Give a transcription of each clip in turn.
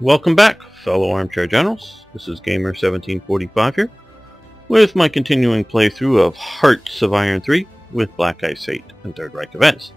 Welcome back, fellow armchair generals. This is Gamer1745 here, with my continuing playthrough of Hearts of Iron 3 with Black Ice 8 and Third Reich events.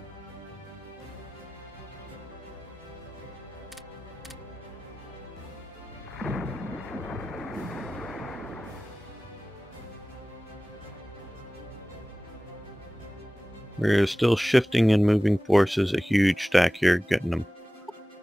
We're still shifting and moving forces, a huge stack here, getting them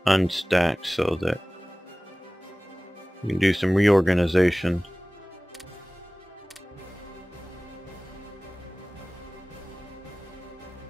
unstacked so that we can do some reorganization.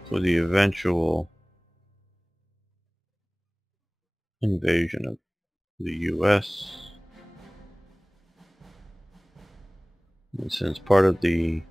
For the eventual invasion of the U.S. And since part of the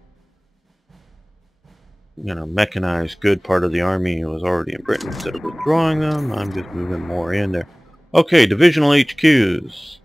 you know, mechanized good part of the army was already in Britain. Instead of withdrawing them, I'm just moving more in there. Okay, divisional HQs.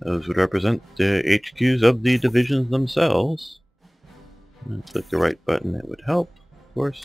Those would represent the HQs of the divisions themselves. Click the right button, it would help, of course.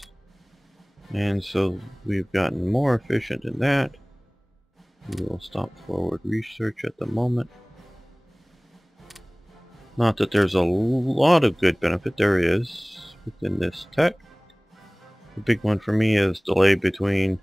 And so we've gotten more efficient in that. We will stop forward research at the moment. Not that there's a lot of good benefit, there is within this tech. The big one for me is delay between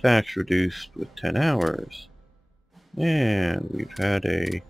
tax reduced with 10 hours. And we've had a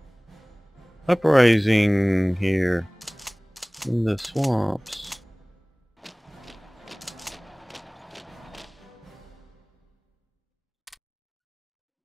uprising here in the swamps.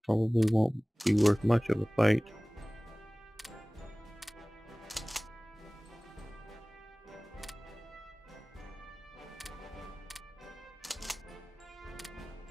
Probably won't be worth much of a fight.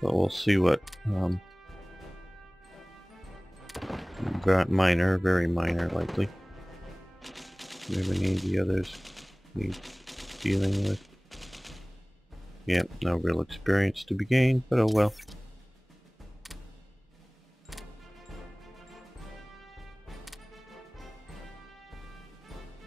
But we'll see what um, minor, very minor likely. Maybe need the others need dealing with. Yep, no real experience to be gained, but oh well.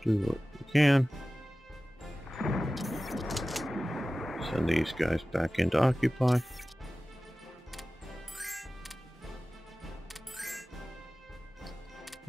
Do what we can. Send these guys back into Occupy.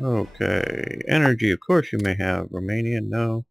Okay, energy, of course you may have. Romania, no.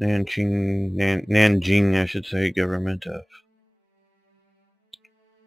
Nanjing, Nan, Nanjing, I should say, government of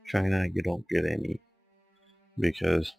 China, you don't get any. Because,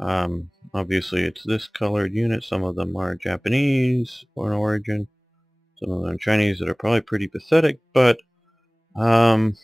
um, obviously it's this colored unit. Some of them are Japanese or origin. Some of them Chinese that are probably pretty pathetic, but, um,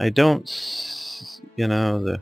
I don't you know, the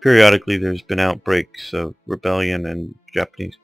periodically there's been outbreaks of rebellion and Japanese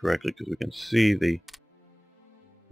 correctly because we can see the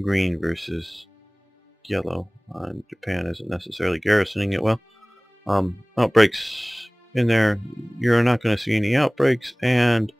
green versus yellow. Uh, Japan isn't necessarily garrisoning it well. Um, outbreaks in there, you're not going to see any outbreaks and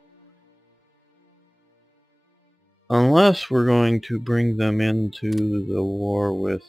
unless we're going to bring them into the war with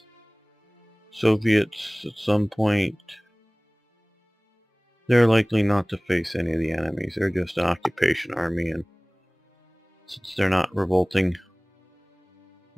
Soviets at some point they're likely not to face any of the enemies. They're just an occupation army, and since they're not revolting,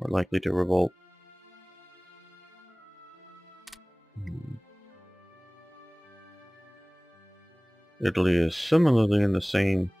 or likely to revolt, hmm, Italy is similarly in the same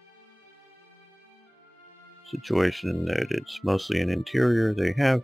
situation that it's mostly an interior. They have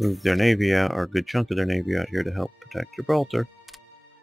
moved their navy out, or a good chunk of their navy out here to help protect Gibraltar,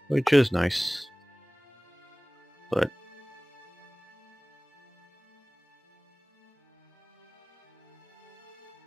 which is nice but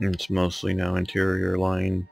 it's mostly now interior line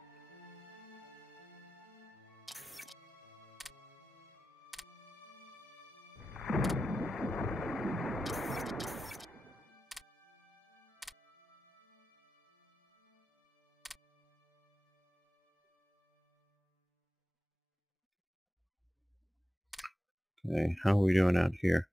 Okay, how are we doing out here?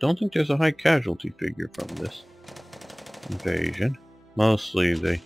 Don't think there's a high casualty figure from this invasion. Mostly the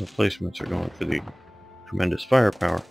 replacements are going for the tremendous firepower.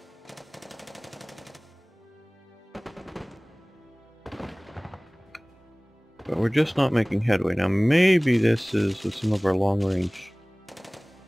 But we're just not making headway. Now maybe this is with some of our long-range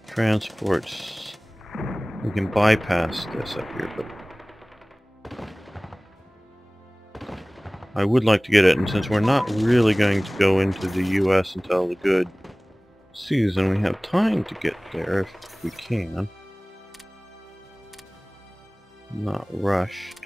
transports We can bypass this up here, but I would like to get it, and since we're not really going to go into the U.S. until the good season, we have time to get there if we can. Not rushed.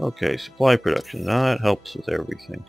Okay, supply production. Now that helps with everything.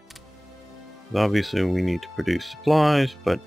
Obviously we need to produce supplies, but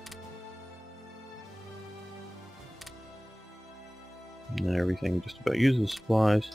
everything just about uses supplies.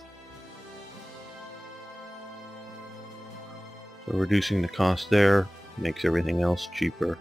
So reducing the cost there makes everything else cheaper,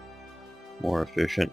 more efficient.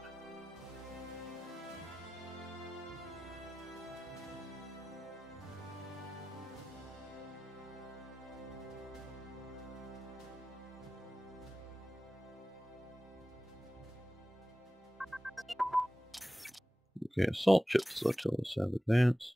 Okay, assault ship flotillas have advanced.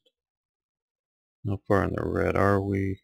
How far in the red are we?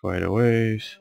Quite a ways.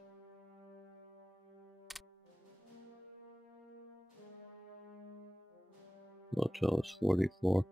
Flotilla's 44.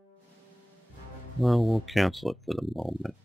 Well, we'll cancel it for the moment.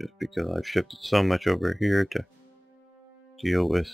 Just because I've shifted so much over here to deal with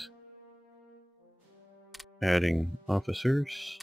adding officers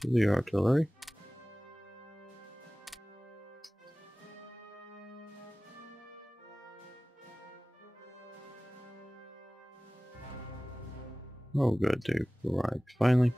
to the artillery. Oh good, they've arrived finally.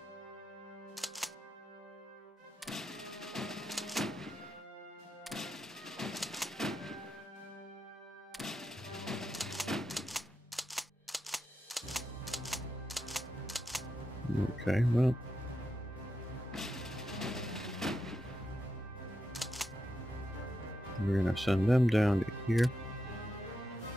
Send them down to here.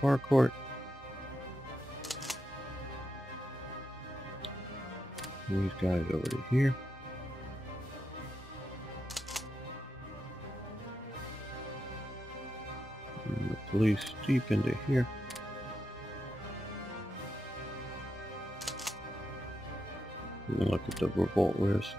Harcourt. These guys over to here. And the police deep into here. look at the revolt risk.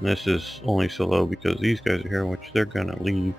This is only so low because these guys are here, which they're gonna leave.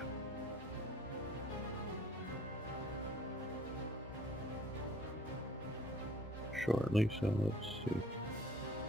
Shortly, so let's see.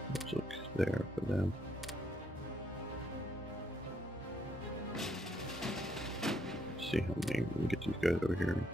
Let's look there for them. Let's see how many we can get these guys over here.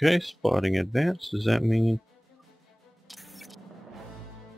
Okay, spotting advanced. Does that mean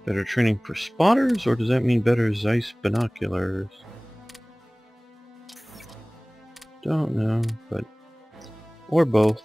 better training for spotters, or does that mean better Zeiss binoculars? Don't know, but... Or both.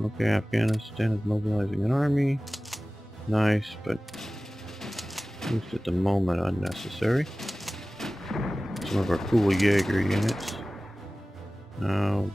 Okay, Afghanistan is mobilizing an army. Nice, but least at the moment unnecessary. Some of our cool Jaeger units. Now,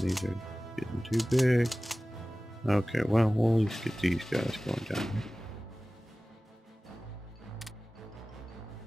these are getting too big. Okay, well, we'll at least get these guys going down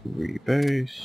here. Rebase.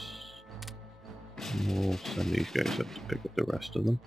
And we'll send these guys up to pick up the rest of them.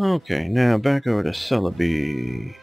Okay, now back over to Celebi.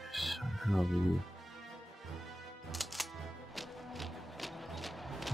Celebi.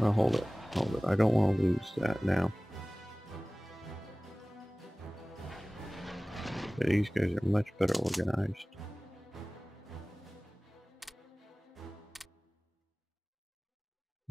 Oh, hold it, hold it. I don't want to lose that now. these guys are much better organized.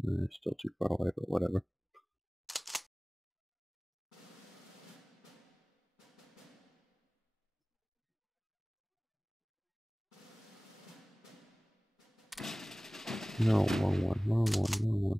Eh, still too far away, but whatever. No, wrong one, wrong one, wrong one.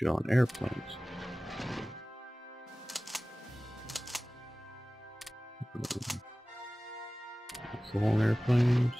You on airplanes? The airplanes.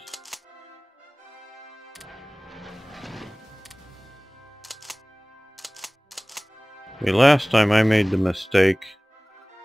Okay, last time I made the mistake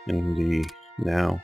in the now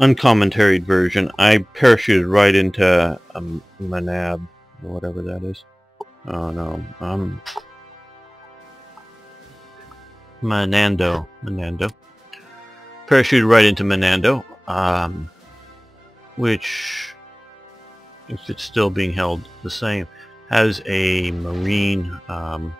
uncommentaried version, I parachuted right into a manab, or whatever that is. Oh no, um, Manando, Manando. Parachuted right into Manando, um, which, if it's still being held the same, has a Marine, um,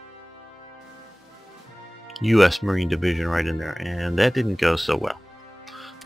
U.S. Marine Division right in there, and that didn't go so well.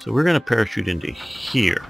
So we're going to parachute into here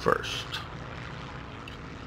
first.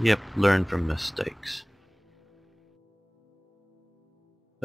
Yep, learn from mistakes.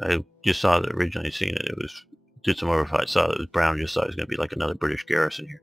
I just saw that originally seen it. It was did some overflight. Saw that it was brown. Just thought it was going to be like another British garrison here.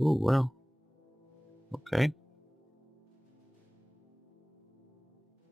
Oh well. Okay.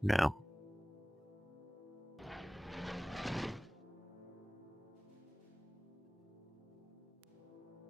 Now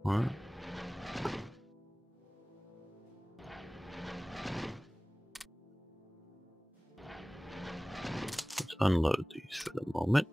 What? Unload these for the moment.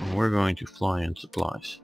And we're going to fly in supplies.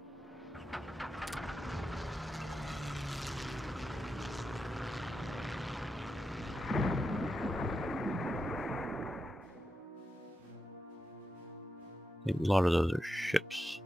a lot of those are ships.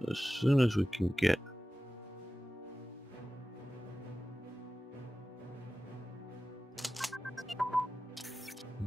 So as soon as we can get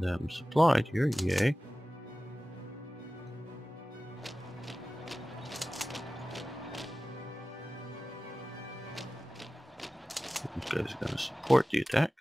them supplied here, yay. These guys are going to support the attack.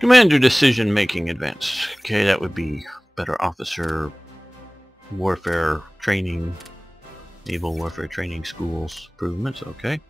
Commander decision making advanced. Okay, that would be better officer warfare training, naval warfare training schools improvements. Okay.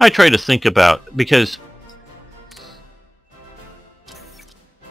I try to think about because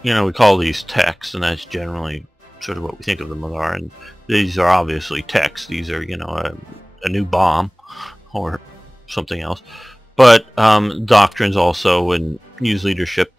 you know we call these techs, and that's generally sort of what we think of them are. And these are obviously techs. These are you know a, a new bomb or something else. But um, doctrines also and use leadership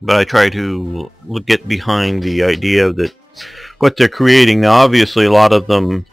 but I try to get behind the idea that what they're creating, now obviously a lot of them,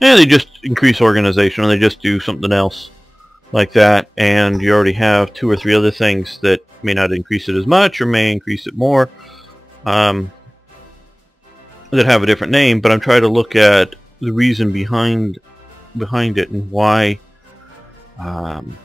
yeah, they just increase organization or they just do something else like that, and you already have two or three other things that may not increase it as much or may increase it more, um, that have a different name, but I'm trying to look at the reason behind behind it and why um,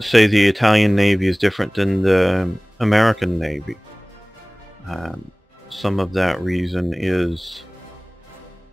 say the Italian Navy is different than the American Navy. Um, some of that reason is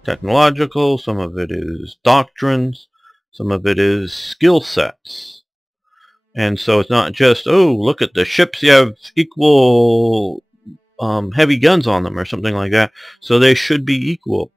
technological, some of it is doctrines, some of it is skill sets. And so it's not just, oh, look at the ships, you have equal um, heavy guns on them or something like that, so they should be equal.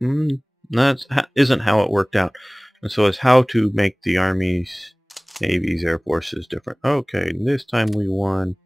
Mm, that isn't how it worked out. And so it's how to make the armies Navy's Air forces different. Okay, this time we won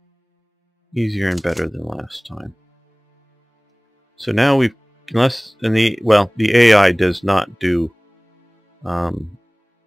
easier and better than last time. So now we've, unless, in the, well, the AI does not do um,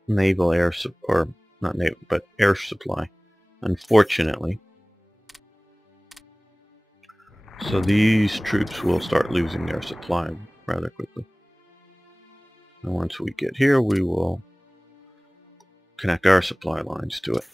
naval air, or not naval, but air supply, unfortunately. So these troops will start losing their supply rather quickly. And once we get here, we will connect our supply lines to it.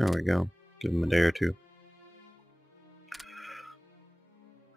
There we go. Give them a day or two.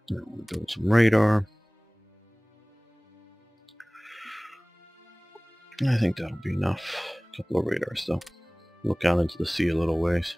Now we'll build some radar. I think that'll be enough. A couple of radars though. Look out into the sea a little ways.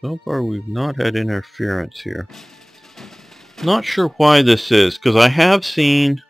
So far we've not had interference here. Not sure why this is, because I have seen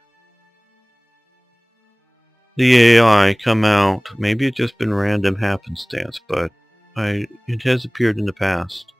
the AI come out. Maybe it's just been random happenstance, but I it has appeared in the past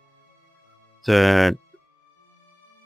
that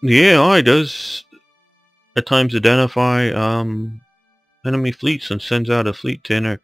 the AI does at times identify um, enemy fleets and sends out a fleet to inter,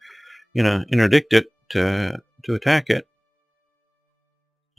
you know, interdict it to to attack it.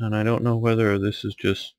And I don't know whether this is just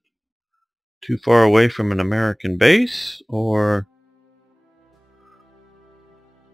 too far away from an American base or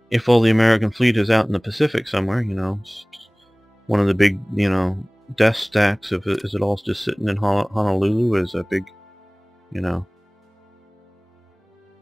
if all the American fleet is out in the Pacific somewhere, you know, one of the big, you know, death stacks of is it all just sitting in Honolulu as a big, you know,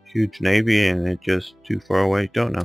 huge navy and it just too far away? Don't know.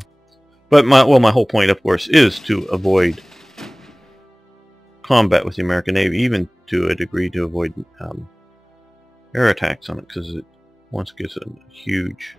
But my well, my whole point, of course, is to avoid combat with the American Navy, even to a degree to avoid um, air attacks on it, because it once gets a huge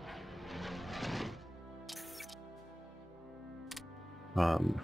um,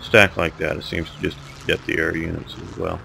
stack like that, it seems to just get the air units as well.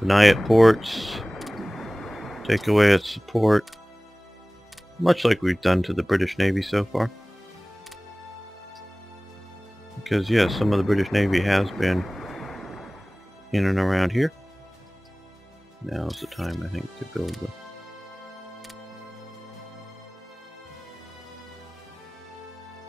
Deny it ports, take away its support, much like we've done to the British Navy so far. Because yes, some of the British Navy has been in and around here. Now's the time I think to build the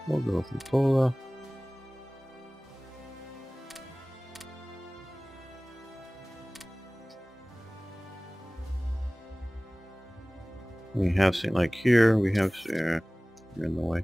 We'll go for Pola. We have seen like here, we have uh, you're in the way.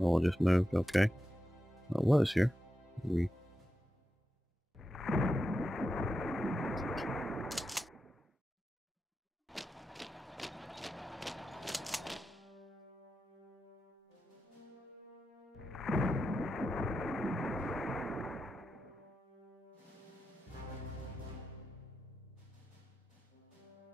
Oh, we'll just moved, okay. Well, it was here. We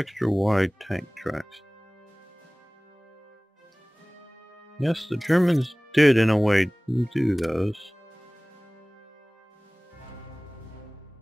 extra wide tank tracks. Yes, the Germans did in a way do those.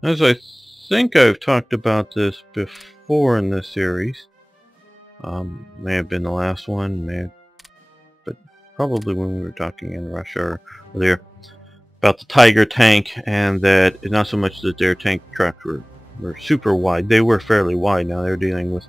As I think I've talked about this before in this series. Um, may have been the last one, may have, but probably when we were talking in Russia earlier about the Tiger tank and that it's not so much that their tank tracks were were super wide. They were fairly wide. Now they're dealing with,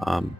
um,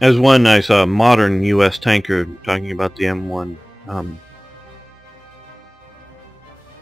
as one nice uh, modern U.S. tanker talking about the M1 um,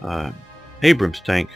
uh, Abrams tank.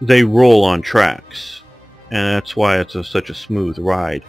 They roll on tracks, and that's why it's a, such a smooth ride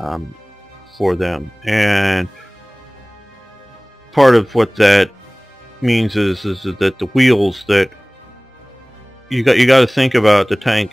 um, for them. And part of what that means is is that the wheels that you got you got to think about the tank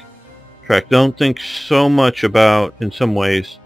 track. Don't think so much about in some ways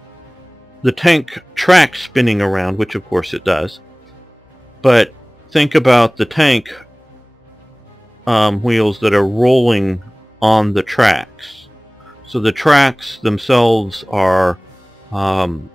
the tank track spinning around, which of course it does, but think about the tank um, wheels that are rolling on the tracks. So the tracks themselves are, um,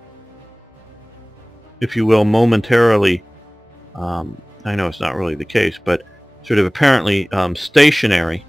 if you will, momentarily um, I know it's not really the case, but sort of apparently um, stationary,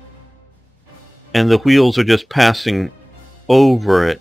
and the wheels are just passing over it.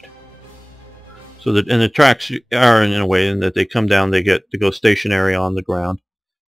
So that and the tracks are in a way in that they come down, they get to go stationary on the ground,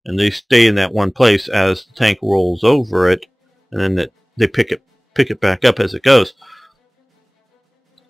and they stay in that one place as the tank rolls over it, and then that they pick it pick it back up as it goes.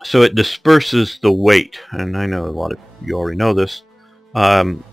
So it disperses the weight, and I know a lot of you already know this. Um,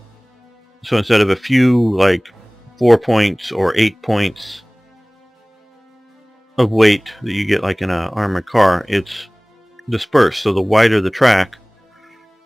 so instead of a few like four points or eight points of weight that you get like in an armored car, it's dispersed. So the wider the track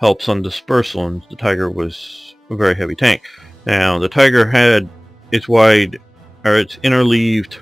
helps on dispersal, and the Tiger was a very heavy tank. Now, the Tiger had its wide, or its interleaved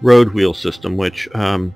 road wheel system, which um,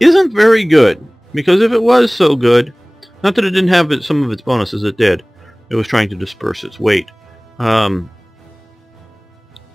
isn't very good, because if it was so good, not that it didn't have some of its bonuses, it did. It was trying to disperse its weight. Um,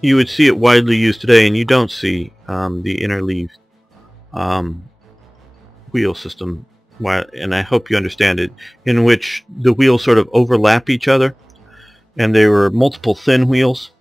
you would see it widely used today, and you don't see um, the interleaved um, wheel system. And I hope you understand it, in which the wheels sort of overlap each other, and they were multiple thin wheels.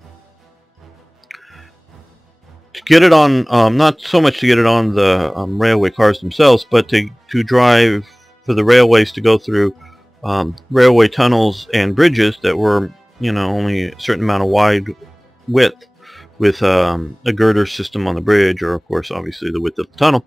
To get it on, um, not so much to get it on the um, railway cars themselves, but to, to drive for the railways to go through um, railway tunnels and bridges that were, you know, only a certain amount of wide width with um, a girder system on the bridge, or of course, obviously the width of the tunnel.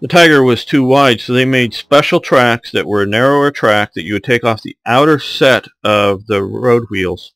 The Tiger was too wide, so they made special tracks that were a narrower track that you would take off the outer set of the road wheels.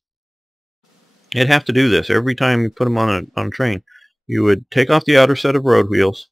You'd have to do this every time you put them on a, on a train. You would take off the outer set of road wheels,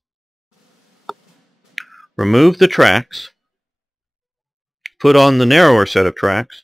remove the tracks, put on the narrower set of tracks,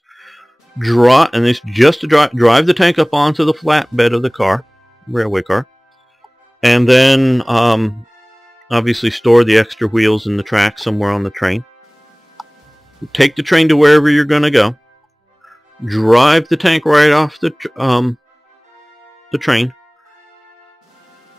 draw, and this just to drive, drive the tank up onto the flatbed of the car, railway car, and then um, obviously store the extra wheels in the track somewhere on the train. Take the train to wherever you're going to go. Drive the tank right off the um, the train,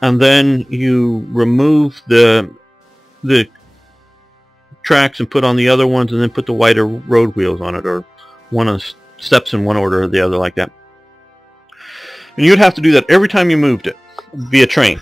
and then you remove the the tracks and put on the other ones, and then put the wider road wheels on it, or one of steps in one order or the other like that. And you'd have to do that every time you moved it via train.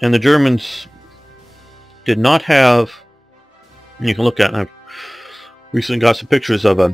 And the Germans did not have, you can look at, I've recently got some pictures of uh,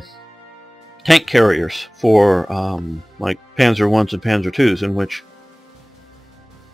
tank carriers for um, like Panzer 1s and Panzer 2s in which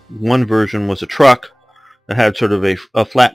one version was a truck that had sort of a, a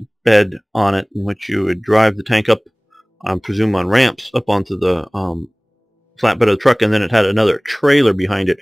on it in which you would drive the tank up I presume on ramps up onto the um, flatbed of the truck, and then it had another trailer behind it,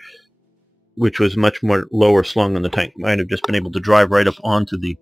which was much more lower slung than the tank. Might have just been able to drive right up onto the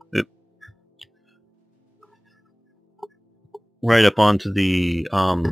right up onto the um,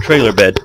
trailer bed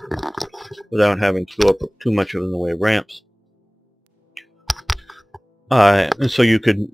without having to go up too much of in the way of ramps. Uh, and so you could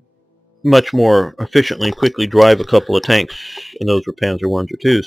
much more efficiently quickly drive a couple of tanks, and those were Panzer 1s or 2s.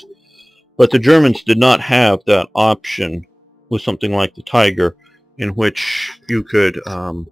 But the Germans did not have that option with something like the Tiger in which you could, um,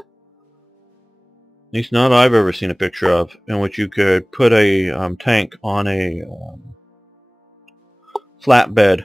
at least not I've ever seen a picture of, in which you could put a um, tank on a um, flatbed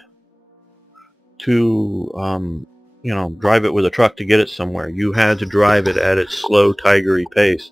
to, um, you know, drive it with a truck to get it somewhere. You had to drive it at its slow, tigery pace.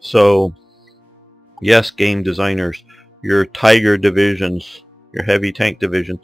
So, yes, game designers, your Tiger divisions your heavy tank division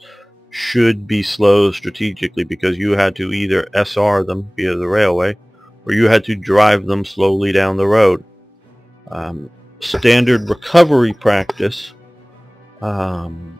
should be slow strategically because you had to either SR them via the railway or you had to drive them slowly down the road. Um, standard recovery practice, um,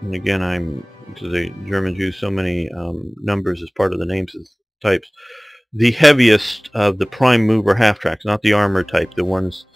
and again I'm, because the Germans use so many um, numbers as part of the names of types, the heaviest of the prime mover half tracks, not the armor type, the ones,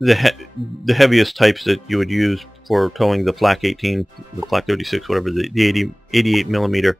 the, he the heaviest types that you would use for towing the Flak 18, the Flak 36, whatever, the, the 80, 88 millimeter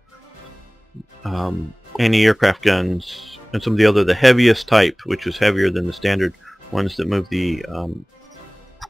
um, anti-aircraft guns, and some of the other, the heaviest type, which was heavier than the standard ones that move the um,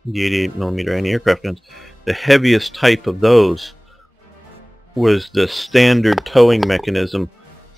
the 88 millimeter anti-aircraft guns. The heaviest type of those was the standard towing mechanism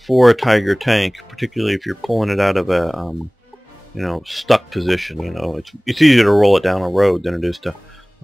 for a Tiger tank, particularly if you're pulling it out of a um, you know stuck position. You know, it's it's easier to roll it down a road than it is to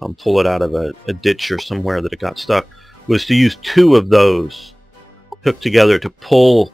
um, pull it out of a, a ditch or somewhere that it got stuck, was to use two of those hooked together to pull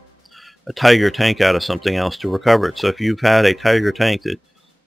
a Tiger tank out of something else to recover it. So if you've had a Tiger tank that's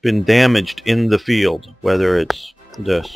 been damaged in the field, whether it's the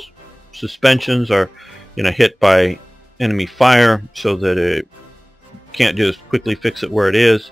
suspensions are you know hit by enemy fire so that it can't just quickly fix it where it is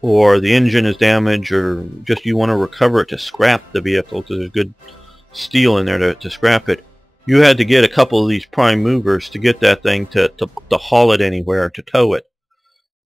or the engine is damaged or just you want to recover it to scrap the vehicle because there's good steel in there to, to scrap it you had to get a couple of these prime movers to get that thing to, to, to haul it anywhere, to tow it.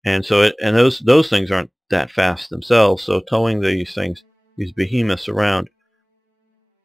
And so it, and those those things aren't that fast themselves, so towing these things, these behemoths around,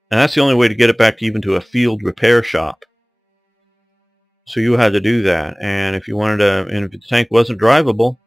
and that's the only way to get it back to even to a field repair shop. So you had to do that, and if you wanted to, and if the tank wasn't drivable,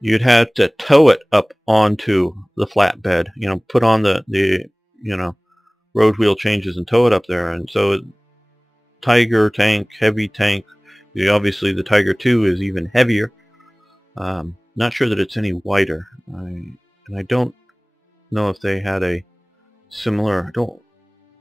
you'd have to tow it up onto the flatbed, you know, put on the, the you know, road wheel changes and tow it up there. And so Tiger tank, heavy tank. Obviously the Tiger 2 is even heavier. Um, not sure that it's any wider. I, and I don't know if they had a similar, I don't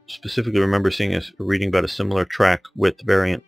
specifically remember seeing a reading about a similar track width variant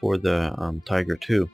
for the um, Tiger 2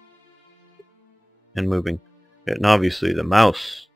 and moving. And obviously the Maus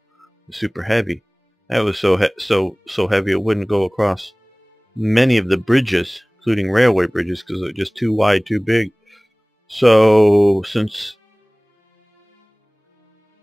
is super heavy. That was so he so so heavy it wouldn't go across many of the bridges including railway bridges, because they're just too wide, too big. So since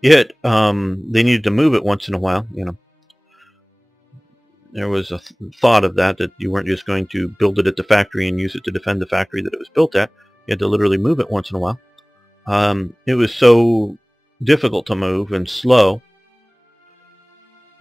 it, um, they needed to move it once in a while, you know, there was a th thought of that, that you weren't just going to build it at the factory and use it to defend the factory that it was built at. You had to literally move it once in a while. Um, it was so difficult to move and slow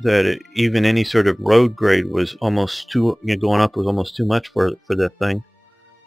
that it, even any sort of road grade was almost too, you know, going up was almost too much for, for that thing.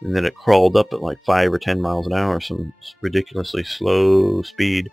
And then it crawled up at like 5 or 10 miles an hour, some ridiculously slow speed.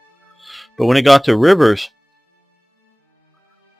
But when it got to rivers,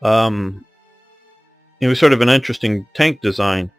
um, it was sort of an interesting tank design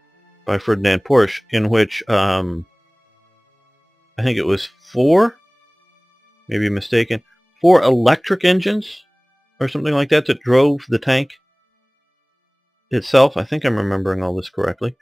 by Ferdinand Porsche in which um, I think it was four, maybe mistaken, four electric engines or something like that that drove the tank itself. I think I'm remembering all this correctly.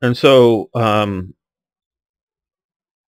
And so, um,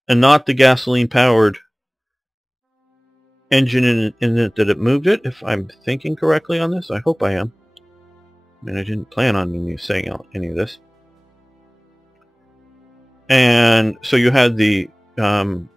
and not the gasoline-powered engine in, in it that it moved it, if I'm thinking correctly on this. I hope I am. I mean, I didn't plan on any saying any of this. And so you had the um,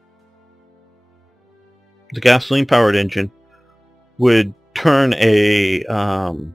the gasoline powered engine would turn a um,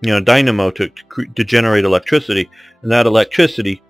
you know dynamo to, to generate electricity, and that electricity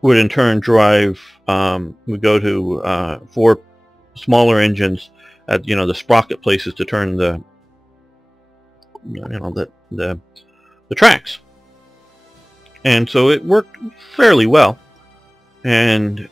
would in turn drive um, would go to uh, four smaller engines at you know the sprocket places to turn the you know the the the tracks, and so it worked fairly well, and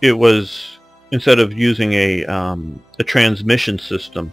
it was instead of using a um, a transmission system,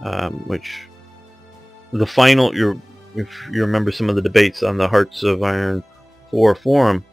um, which the final you if you remember some of the debates on the Hearts of Iron 4 forum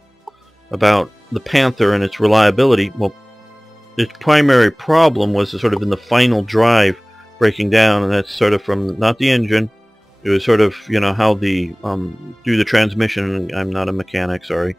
about the Panther and its reliability, well, its primary problem was sort of in the final drive breaking down, and that's sort of from not the engine. It was sort of you know how the um, do the transmission. I'm not a mechanic, sorry.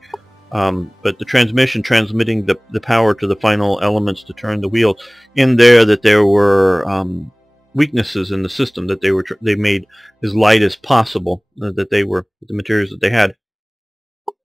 Um, but the transmission transmitting the, the power to the final elements to turn the wheel in there that there were um, weaknesses in the system that they were they made as light as possible uh, that they were the materials that they had.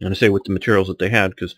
And I say with the materials that they had because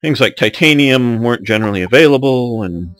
things like titanium weren't generally available and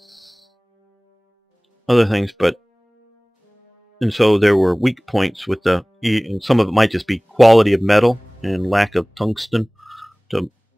other things but and so there were weak points with the and some of it might just be quality of metal and lack of tungsten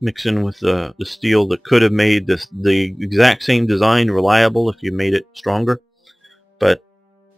mix in with the, the steel that could have made this the exact same design reliable if you made it stronger. But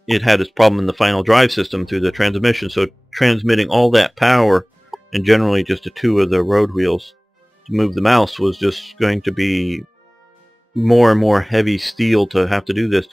it had its problem in the final drive system through the transmission. So transmitting all that power and generally just to two of the road wheels to move the Maus was just going to be more and more heavy steel to have to do this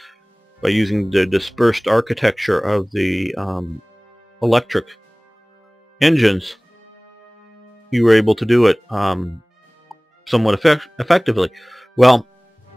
by using the dispersed architecture of the um, electric engines you were able to do it um, somewhat effect effectively. Well,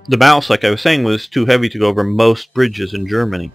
the Maus, like I was saying, was too heavy to go over most bridges in Germany.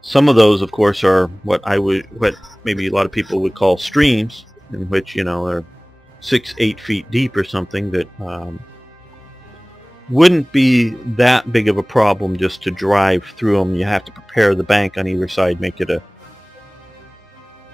Some of those, of course, are what I would, what maybe a lot of people would call streams, in which you know are six, eight feet deep or something that um, wouldn't be that big of a problem just to drive through them. You have to prepare the bank on either side, make it a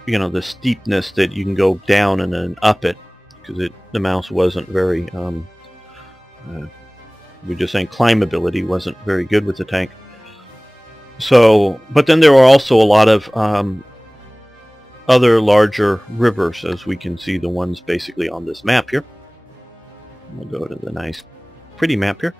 you know the steepness that you can go down and then up it because the Maus wasn't very um, uh, we're just saying climbability wasn't very good with the tank. So but then there are also a lot of um, other larger rivers as we can see the ones basically on this map here. We'll go to the nice pretty map here.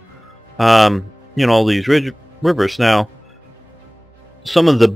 Um, you know all these rivers. Now some of the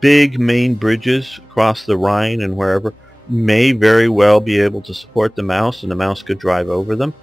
big main bridges across the Rhine and wherever may very well be able to support the Maus and the Maus could drive over them.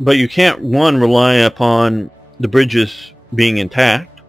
But you can't, one, rely upon the bridges being intact,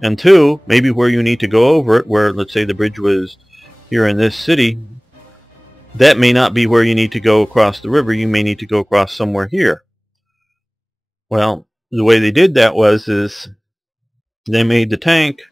and two, maybe where you need to go over it, where let's say the bridge was here in this city, that may not be where you need to go across the river. You may need to go across somewhere here. Well, the way they did that was is they made the tank,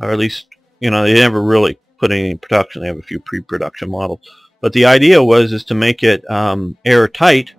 or at least, you know, they never really put any in production. They have a few pre-production models. But the idea was is to make it um, airtight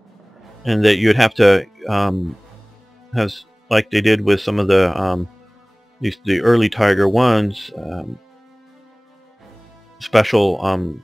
and that you'd have to um, have, like they did with some of the um, these, the early Tiger ones, um, special um,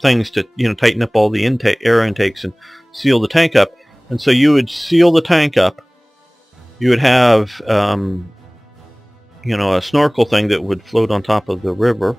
things to you know tighten up all the intake air intakes and seal the tank up. And so you would seal the tank up. You would have um, you know a snorkel thing that would float on top of the river,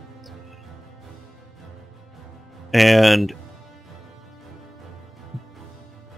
and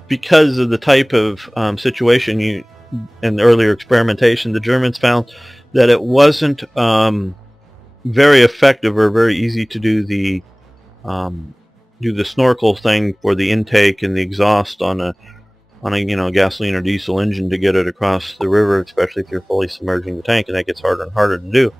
because of the type of um, situation you in earlier experimentation, the Germans found that it wasn't um, very effective or very easy to do the um, do the snorkel thing for the intake and the exhaust on a on a you know gasoline or diesel engine to get it across the river, especially if you're fully submerging the tank, and that gets harder and harder to do.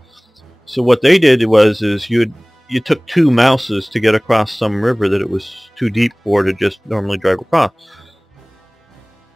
So what they did was is you you took two mouses to get across some river that it was too deep for to just normally drive across.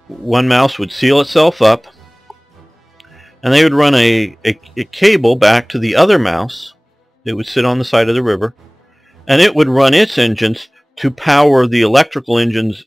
One mouse would seal itself up, and they would run a, a, a cable back to the other mouse that would sit on the side of the river, and it would run its engines to power the electrical engines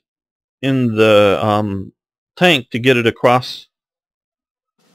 in the um, tank to get it across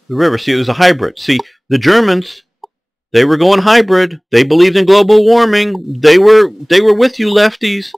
the river. See, it was a hybrid. See, the Germans, they were going hybrid. They believed in global warming. They were they were with you, lefties.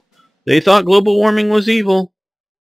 They thought global warming was evil.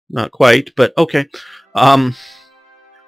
Not quite, but okay. Um,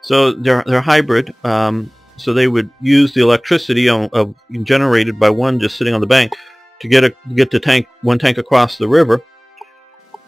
so they're they're hybrid. Um, so they would use the electricity of, generated by one just sitting on the bank to get a get the tank one tank across the river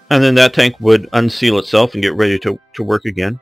and then that tank would unseal itself and get ready to, to work again.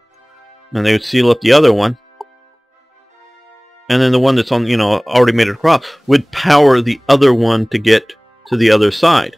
And they would seal up the other one. And then the one that's on, you know, already made it across would power the other one to get to the other side.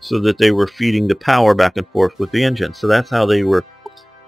So that they were feeding the power back and forth with the engine. So that's how they were,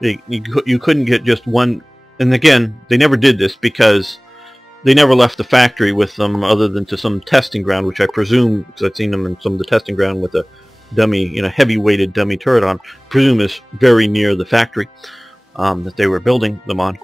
they, you, you couldn't get just one, and again, they never did this because they never left the factory with them other than to some testing ground, which I presume, because I've seen them in some of the testing ground with a dummy, you know, heavy-weighted dummy turret on, presume is very near the factory um, that they were building them on.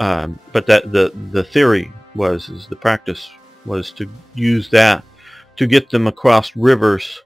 Um, but that the the theory was, is the practice was to use that to get them across rivers,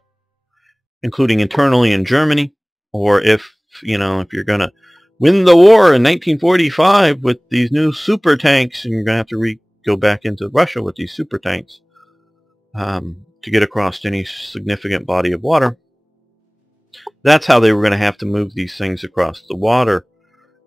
including internally in Germany, or if you know if you're gonna win the war in 1945 with these new super tanks, and you're gonna have to go back into Russia with these super tanks. Um, to get across any significant body of water. That's how they were going to have to move these things across the water.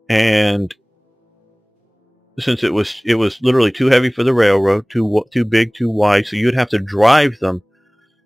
And since it was it was literally too heavy for the railroad, too too big, too wide, so you'd have to drive them.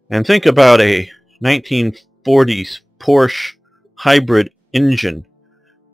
And think about a 1940s Porsche hybrid engine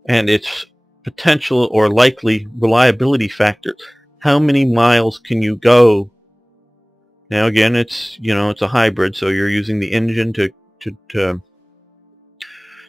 and its potential or likely reliability factor. How many miles can you go now again, it's you know it's a hybrid, so you're using the engine to to to,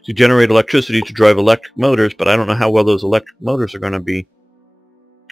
to generate electricity to drive electric motors, but I don't know how well those electric motors are going to be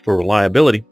for reliability.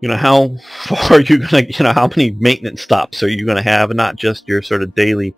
You know how far are you going to you know how many maintenance stops are you going to have, not just your sort of daily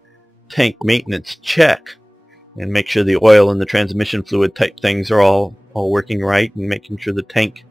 tank maintenance check, and make sure the oil and the transmission fluid type things are all all working right, and making sure the tank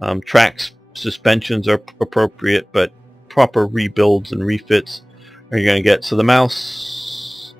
um, tracks suspensions are appropriate, but proper rebuilds and refits are you going to get. So the mouse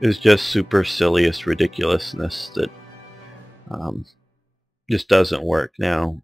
is just supercilious ridiculousness that um, just doesn't work. Now,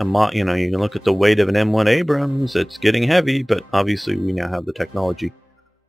you know, you can look at the weight of an M1 Abrams. It's getting heavy, but obviously we now have the technology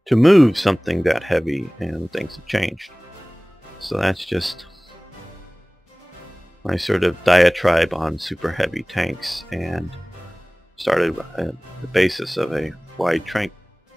to move something that heavy, and things have changed. So that's just my sort of diatribe on super heavy tanks and started at the basis of a wide track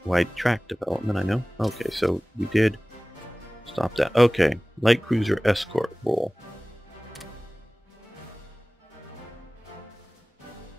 wide track development I know okay so we did stop that okay light cruiser escort role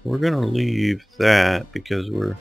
we're gonna leave that because we're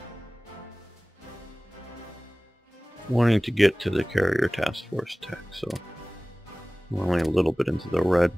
wanting to get to the carrier task force tech so we're only a little bit into the red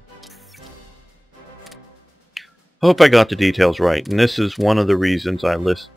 hope I got the details right. And this is one of the reasons I list,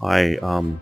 I um,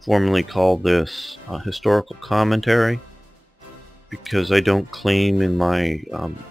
formally call this historical commentary because I don't claim in my, um,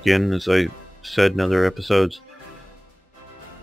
again, as I said in other episodes,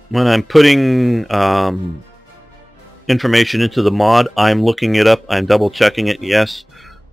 when I'm putting um, information into the mod, I'm looking it up, I'm double checking it, yes,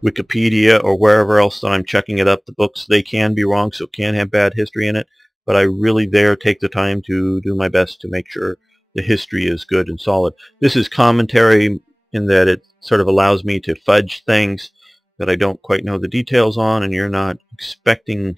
Wikipedia or wherever else that I'm checking it up, the books, they can be wrong, so it can have bad history in it. but I really there take the time to do my best to make sure the history is good and solid. This is commentary in that it sort of allows me to fudge things that I don't quite know the details on and you're not expecting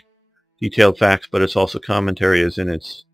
detailed facts, but it's also commentary as in it's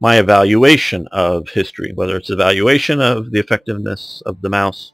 my evaluation of history, whether it's evaluation of the effectiveness of the mouse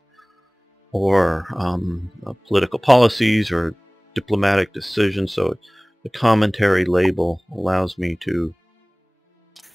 or um, uh, political policies or diplomatic decisions. So the commentary label allows me to,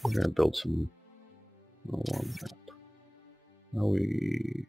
we're going to build some, oh. How we,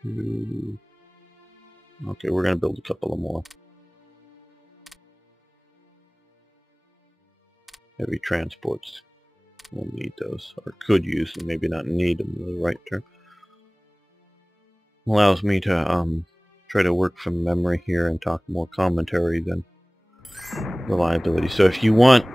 two, okay, we're going to build a couple of more. Heavy transports. We'll need those, or could use them, maybe not need them, the right term. Allows me to um, try to work from memory here and talk more commentary than reliability. So if you want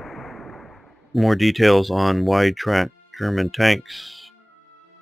more details on wide track German tanks,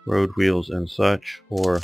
road wheels and such, or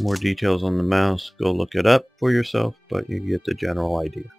more details on the mouse, go look it up for yourself, but you get the general idea.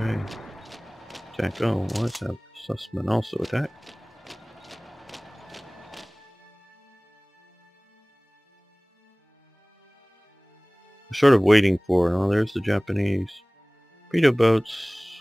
Okay. Attack. Oh, let's have Sussman also attack. Sort of waiting for, oh, there's the Japanese torpedo boats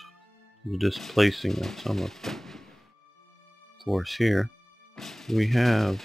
displacing some of the force here. We have,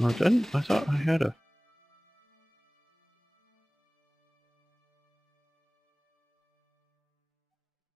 oh, I thought I had a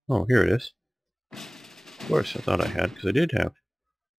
Oh, here it is. Of course, I thought I had, because I did have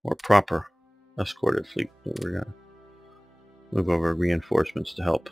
more proper escorted fleet. But we're going to move over reinforcements to help.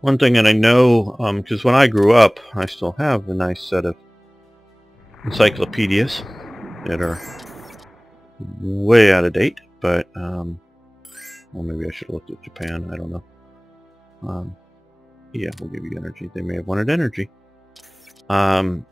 One thing that I know, because um, when I grew up, I still have a nice set of encyclopedias that are way out of date, but, um, well, maybe I should have looked at Japan, I don't know. Um, yeah, we'll give you energy. They may have wanted energy. Um,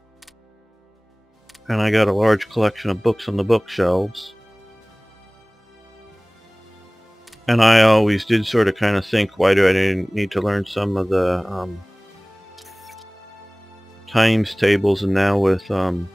and I got a large collection of books on the bookshelves. And I always did sort of kind of think, why do I need to learn some of the um, times tables and now with um,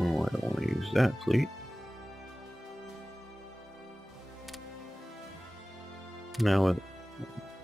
Oh, I don't want to use that fleet. Now with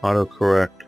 autocorrect,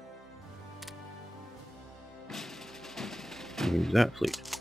use that fleet.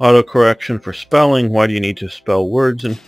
Autocorrection for spelling, why do you need to spell words? And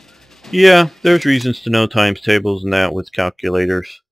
yeah, there's reasons to know times tables and that with calculators.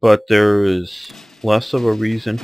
But there is less of a reason.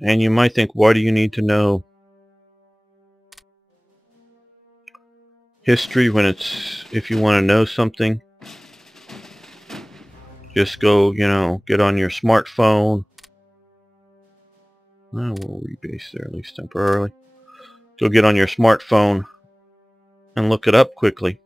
And you might think, why do you need to know history when it's if you want to know something just go you know get on your smartphone. Oh, we'll rebase there at least temporarily. Go get on your smartphone and look it up quickly.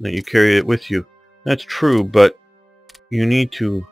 That you carry it with you. That's true but you need to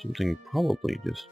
something probably just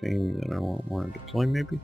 thing that I want to deploy maybe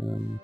um,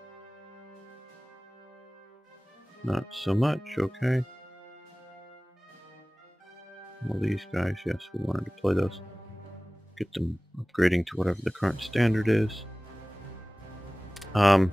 not so much, okay. Well, these guys, yes, we want to deploy those. Get them upgrading to whatever the current standard is. Um,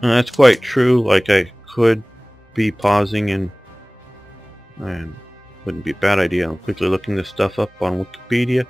that's quite true. Like, I could be pausing and, and wouldn't be a bad idea. I'm quickly looking this stuff up on Wikipedia.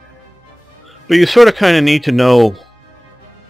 But you sort of kind of need to know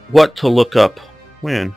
what to look up when.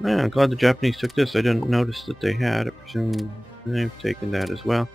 Man, I'm glad the Japanese took this. I didn't notice that they had. I presume they've taken that as well.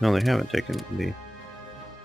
No, they haven't taken the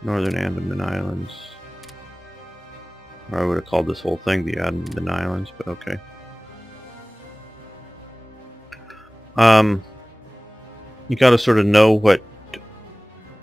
Northern Andaman Islands. Or I would have called this whole thing the Andaman Islands, but okay. Um, you got to sort of know what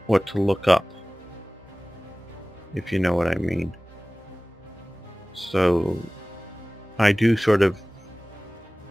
what to look up. if you know what I mean. So I do sort of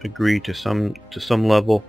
agree to some to some level.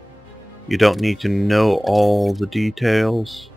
You don't need to know all the details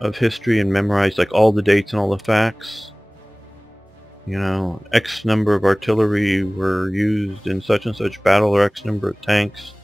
of history and memorize like all the dates and all the facts. You know, X number of artillery were used in such and such battle or X number of tanks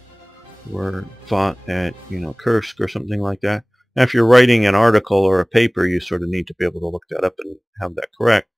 were fought at, you know, Kursk or something like that. Now, if you're writing an article or a paper, you sort of need to be able to look that up and have that correct.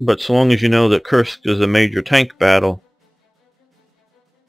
But so long as you know that Kursk is a major tank battle,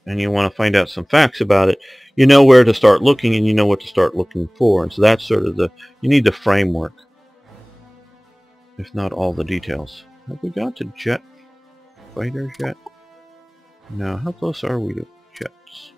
and you want to find out some facts about it, you know where to start looking and you know what to start looking for. And so that's sort of the, you need the framework, if not all the details. Have we got to jet fighters yet? No, how close are we to jets?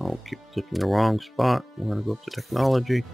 I'll keep clicking the wrong spot. I'm going to go up to technology.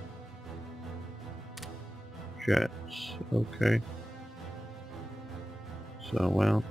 Okay. So, well,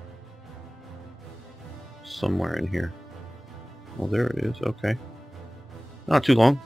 somewhere in here. Well, there it is. Okay. Not too long.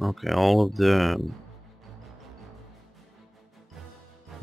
Okay, all of the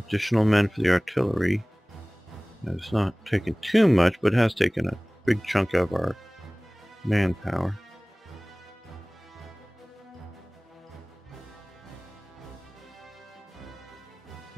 additional men for the artillery has not taken too much, but has taken a big chunk of our manpower.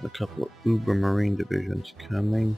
a couple of Uber Marine divisions coming.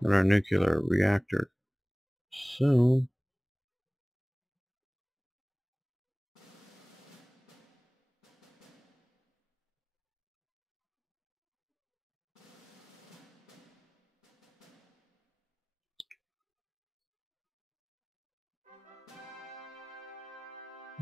And our nuclear reactor soon.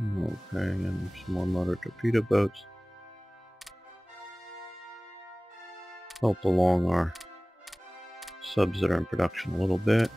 Okay, and some more motor torpedo boats. Help along our subs that are in production a little bit.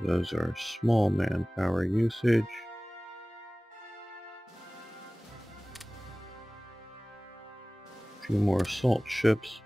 Those are small manpower usage. A few more assault ships.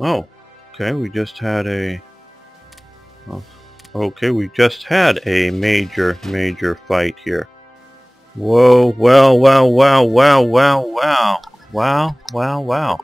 Oh, okay, we just had a... Oh, okay, we just had a major, major fight here. Whoa, wow, wow, wow, wow, wow, wow. Wow, wow, wow.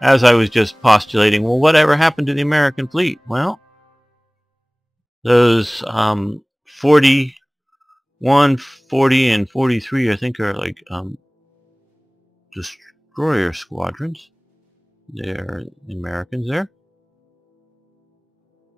As I was just postulating, well, whatever happened to the American fleet? Well, those um, 41, 40, and 43, I think, are like um, destroyer squadrons. There, the Americans there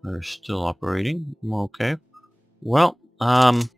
They're still operating. Okay. Well, um,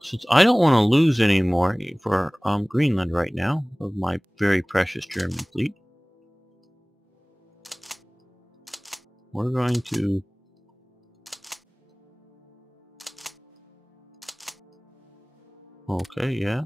since I don't want to lose any more for um, Greenland right now of my very precious German fleet, we're going to Okay, yeah.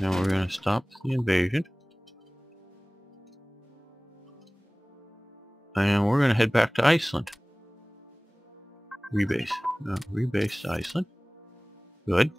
Now we're going to stop the invasion. And we're going to head back to Iceland. Rebase. Uh, rebase to Iceland. Good.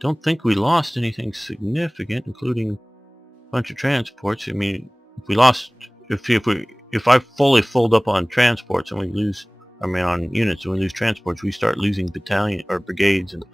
Don't think we lost anything significant, including a bunch of transports. I mean, if we lost, if, if we, if I fully fold up on transports and we lose, I mean on units and we lose transports, we start losing battalion or brigades and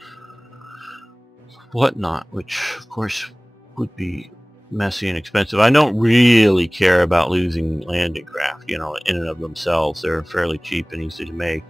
whatnot, which of course would be messy and expensive. I don't really care about losing landing craft, you know, in and of themselves. They're fairly cheap and easy to make.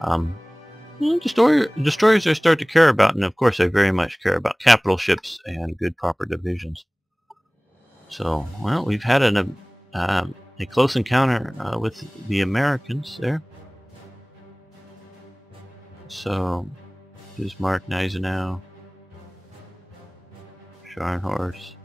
Um, destroyer, destroyers I start to care about, and of course I very much care about capital ships and good proper divisions. So, well, we've had an, um, a close encounter uh, with the Americans there. So, here's Mark Bismarck, Gneisenau, Horse.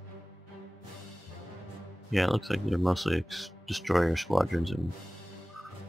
Yeah, it looks like they're mostly destroyer squadrons. And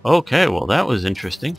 okay, well that was interesting.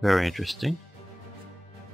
Very interesting.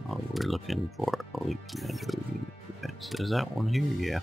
Oh, we're looking for elite commando unit defense. Is that one here? Yeah.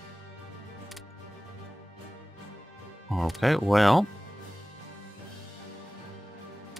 Okay, well.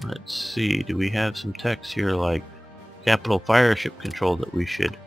Let's see, do we have some techs here like capital fire ship control that we should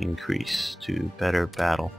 increase to better battle?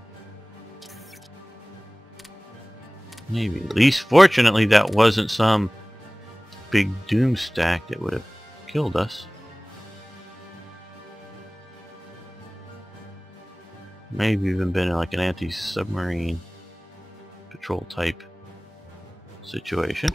Maybe. At least fortunately that wasn't some big doom stack that would have killed us. Maybe even been like an anti-submarine patrol type situation.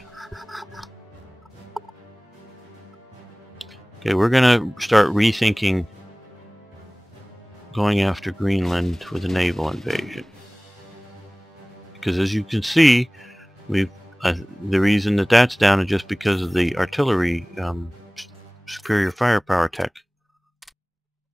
Okay, we're gonna start rethinking going after Greenland with a naval invasion. Because as you can see we've uh, the reason that that's down is just because of the artillery um, superior firepower tech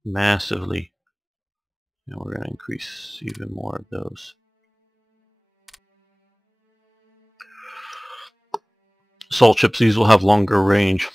massively. And we're going to increase even more of those. Assault ships these will have longer range.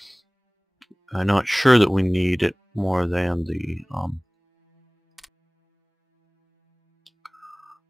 I'm not sure that we need it more than the um,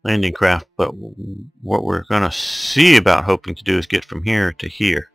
landing craft, but what we're going to see about hoping to do is get from here to here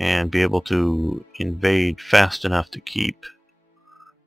and be able to invade fast enough to keep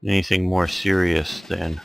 anything more serious than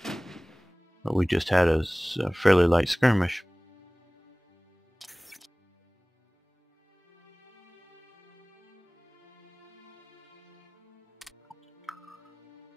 what we just had as a fairly light skirmish.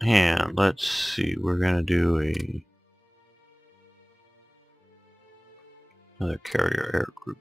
And let's see, we're going to do a another carrier air group.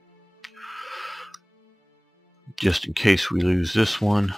Just in case we lose this one.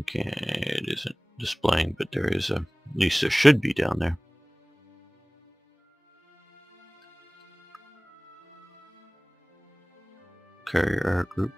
Okay, it isn't displaying, but there is a, at least there should be down there. Carrier air group.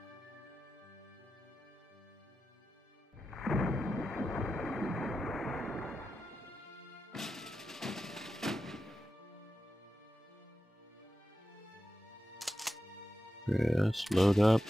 Yes, load up.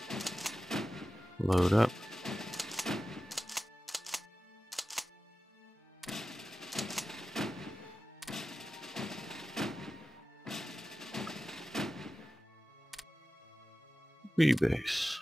Load up. Rebase.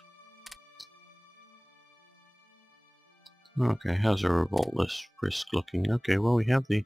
Okay, how's our revolt list risk looking? Okay, well we have the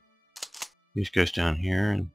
these guys down here and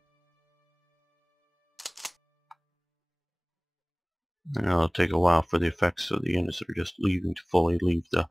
It'll take a while for the effects of the units that are just leaving to fully leave the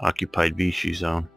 occupied Vichy zone.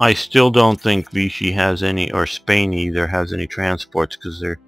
I still don't think Vichy has any, or Spain either, has any transports because they're,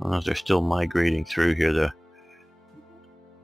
I don't know if they're still migrating through here. The,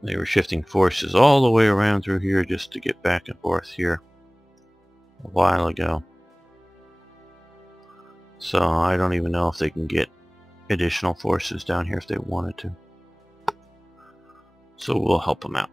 they were shifting forces all the way around through here just to get back and forth here a while ago. So I don't even know if they can get additional forces down here if they wanted to. So we'll help them out.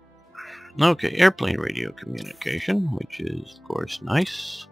Okay, airplane radio communication, which is of course nice.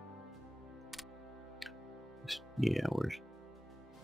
Yeah, we're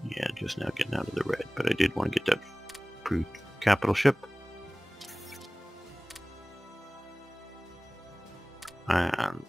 yeah just now getting out of the red, but I did want to get that capital ship. And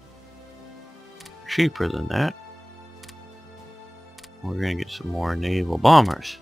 cheaper than that, we're going to get some more naval bombers.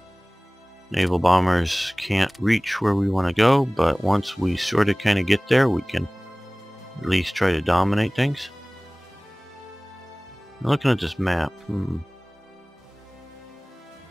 Naval bombers can't reach where we want to go, but once we sort of kind of get there, we can at least try to dominate things. looking at this map, hmm.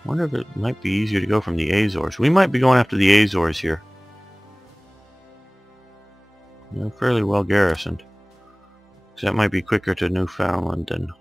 wonder if it might be easier to go from the Azores. We might be going after the Azores here. They're fairly well garrisoned. So that might be quicker to Newfoundland than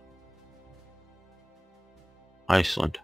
Iceland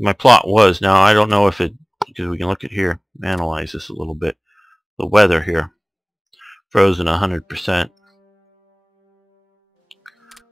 my plot was. Now, I don't know if it, because we can look at here, analyze this a little bit. The weather here, frozen 100%.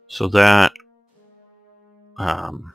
So that, um,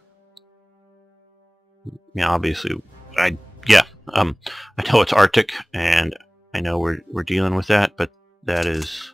yeah, obviously, I, yeah, um, I know it's Arctic, and I know we're, we're dealing with that, but that is,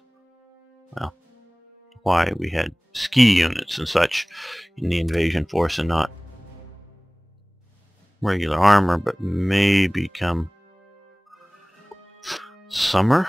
well, why we had ski units and such in the invasion force and not regular armor, but maybe come summer.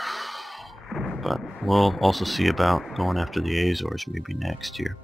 But we'll also see about going after the Azores maybe next year.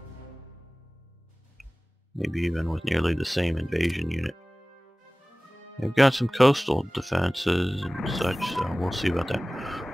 Maybe even with nearly the same invasion unit. They've got some coastal defenses and such, so we'll see about that.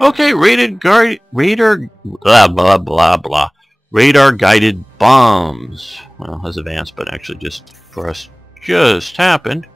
Okay, rated guard, radar, blah, blah, blah, blah. Radar guided bombs. Well, has advanced, but actually just for us just happened.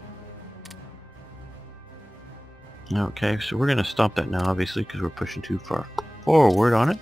Okay, so we're going to stop that now, obviously, because we're pushing too far forward on it.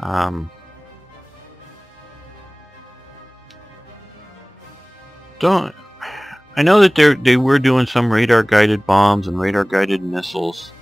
Um, don't... I know that they they were doing some radar-guided bombs and radar-guided missiles.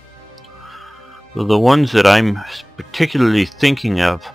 So the ones that I'm particularly thinking of,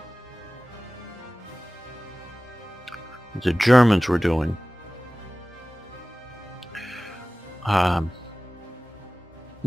the Germans were doing. Um,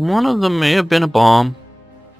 one of them may have been a bomb,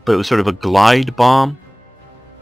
but it was sort of a glide bomb,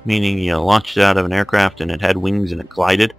meaning you launched it out of an aircraft and it had wings and it glided.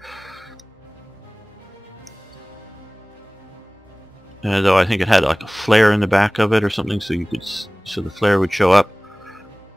Uh, though I think it had like a flare in the back of it or something, so you could so the flare would show up.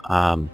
Um,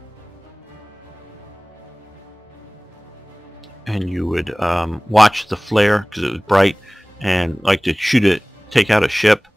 and you would um, watch the flare because it was bright and like to shoot it, take out a ship,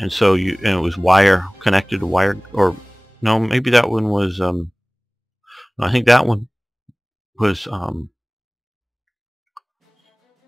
and so you and it was wire connected to wire or no maybe that one was um I think that one was um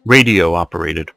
radio operated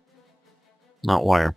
not wire.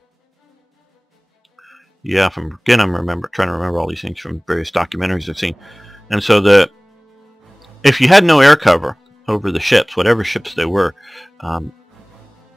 Yeah from again I'm remember trying to remember all these things from various documentaries I've seen. And so the if you had no air cover over the ships whatever ships they were um,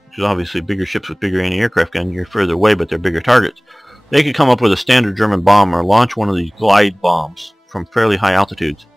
which is obviously bigger ships with bigger anti-aircraft gun you're further away but they're bigger targets they could come up with a standard German bomb or launch one of these glide bombs from fairly high altitudes.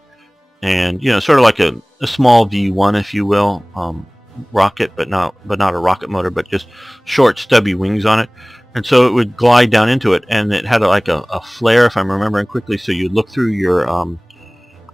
And, you know, sort of like a, a small V1, if you will, um, rocket, but not, but not a rocket motor, but just short, stubby wings on it. And so it would glide down into it, and it had a, like a, a, flare, if I'm remembering quickly, so you'd look through your um,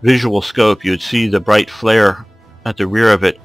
visual scope, you'd see the bright flare at the rear of it,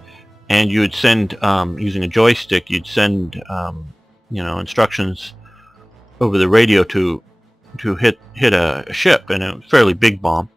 and you would send, um, using a joystick, you'd send, um, you know, instructions over the radio to to hit hit a, ship and a fairly big bomb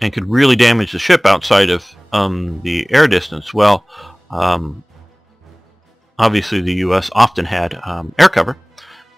and could really damage the ship outside of um, the air distance. Well, um, obviously the U.S. often had um, air cover,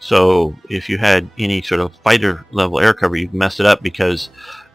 so if you had any sort of fighter level air cover, you'd mess it up because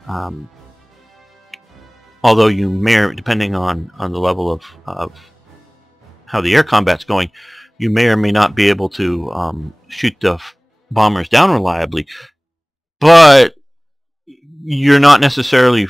um, although you may, depending on on the level of, of how the air combat's going, you may or may not be able to um, shoot the bombers down reliably, but you're not necessarily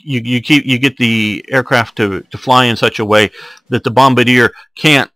you you keep you get the aircraft to to fly in such a way that the bombardier can't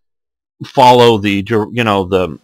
follow the you know the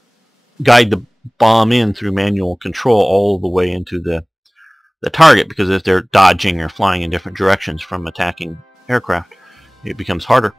guide the bomb in through manual control all the way into the the target because if they're dodging or flying in different directions from attacking aircraft it becomes harder.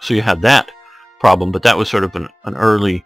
So you have that problem, but that was sort of an, an early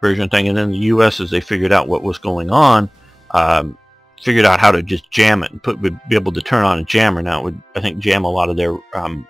version thing. And then the U.S., as they figured out what was going on, um, figured out how to just jam it and put would be able to turn on a jammer. Now it would, I think, jam a lot of their um,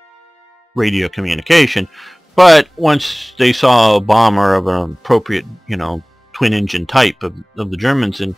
radio communication. But once they saw a bomber of an appropriate, you know, twin engine type of, of the Germans in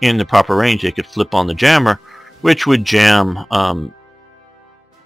in the proper range, they could flip on the jammer, which would jam um,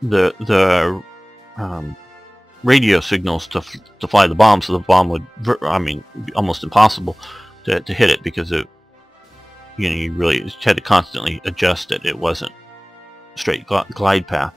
the the um, radio signals to, to fly the bomb, so the bomb would, I mean, almost impossible to, to hit it because it, you know, you really had to constantly adjust it. It wasn't straight glide path.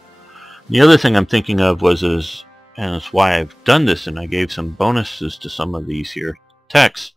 The other thing I'm thinking of was is, and it's why I've done this, and I gave some bonuses to some of these here techs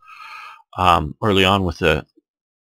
um, early on with the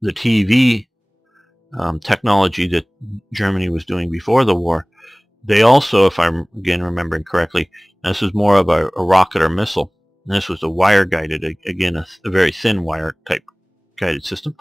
the TV um, technology that Germany was doing before the war. They also, if I'm again remembering correctly, this is more of a, a rocket or missile. And this was a wire guided, again, a, a very thin wire type guided system.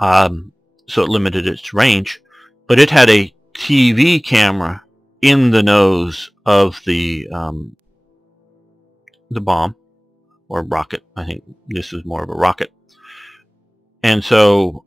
Um, so it limited its range. But it had a TV camera in the nose of the um, the bomb or rocket. I think this is more of a rocket. And so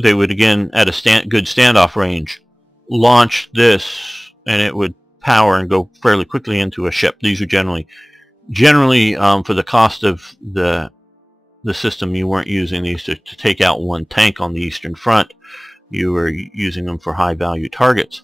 they would again at a stand, good standoff range launch this and it would power and go fairly quickly into a ship. These are generally, generally um, for the cost of the the system, you weren't using these to, to take out one tank on the Eastern Front. you were using them for high value targets.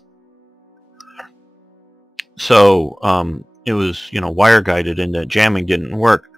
So um, it was, you know, wire guided and that jamming didn't work,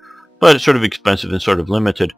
but it's sort of expensive and sort of limited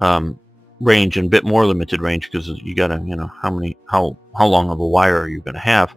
um, range and a bit more limited range because you gotta, you know, how many, how, how long of a wire are you going to have?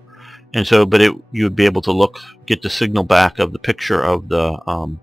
And so, but it, you would be able to look, get the signal back of the picture of the, um,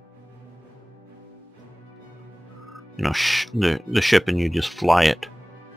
you know, the, the ship and you just fly it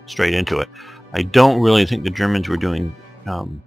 straight into it. I don't really think the Germans were doing, um,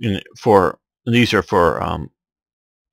in, for, these are for um,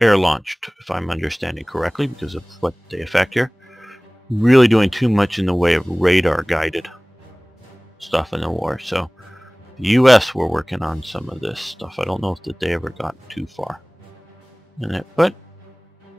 air launched, if I'm understanding correctly, because of what they affect here. Really doing too much in the way of radar guided stuff in the war. So the U.S. were working on some of this stuff. I don't know if that they ever got too far in it, but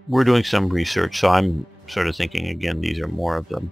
we're doing some research. So I'm sort of thinking again, these are more of them,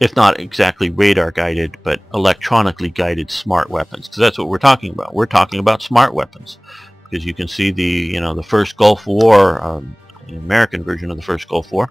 if not exactly radar guided, but electronically guided smart weapons, because that's what we're talking about. We're talking about smart weapons, because you can see the you know the first Gulf War, um, the American version of the first Gulf War,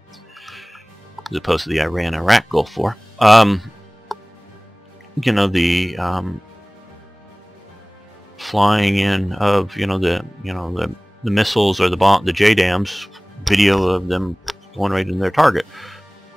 as opposed to the Iran-Iraq Gulf War. Um, you know the um, flying in of you know the you know the the missiles or the bomb the JDAMs video of them going right in their target.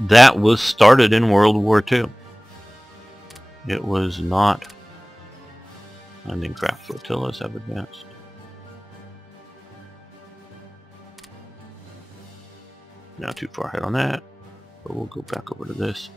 That was started in World War II it was not landing craft flotillas have advanced. Now too far ahead on that but we'll go back over to this.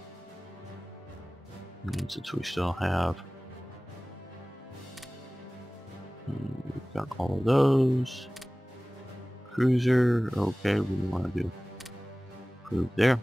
Since we still have we've got all of those. Cruiser, okay, we want to do prove there.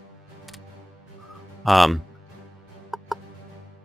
Um,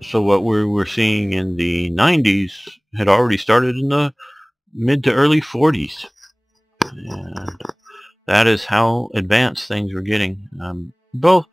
so what we were seeing in the 90s had already started in the mid to early 40s. And that is how advanced things were getting. Um, both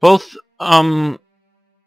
both um,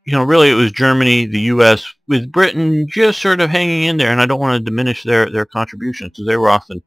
you know, really it was Germany, the U.S., with Britain just sort of hanging in there, and I don't want to diminish their, their contributions because they were often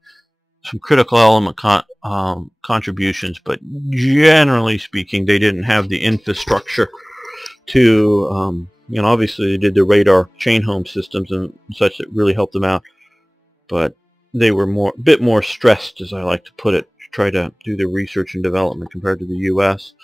some critical element con um, contributions, but generally speaking, they didn't have the infrastructure to, um, you know, obviously they did the radar chain home systems and such that really helped them out, but they were more, a bit more stressed, as I like to put it, to try to do the research and development compared to the U.S.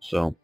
So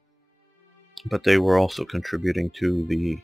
but they were also contributing to the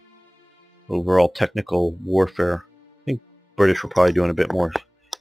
overall technical warfare. I think British were probably doing a bit more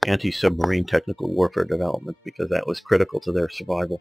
anti-submarine technical warfare development because that was critical to their survival.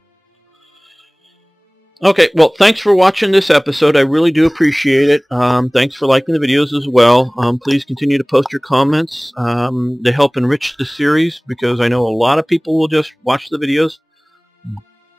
Okay, well, thanks for watching this episode. I really do appreciate it. Um, thanks for liking the videos as well. Um, please continue to post your comments. Um, they help enrich the series because I know a lot of people will just watch the videos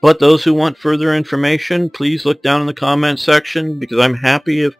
but those who want further information, please look down in the comment section because I'm happy if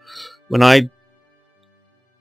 when I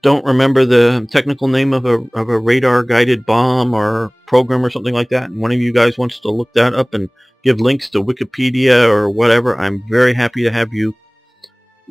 don't remember the technical name of a, of a radar guided bomb or program or something like that and one of you guys wants to look that up and give links to Wikipedia or whatever, I'm very happy to have you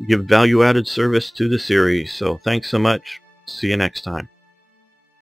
give value added service to the series. So thanks so much. See you next time.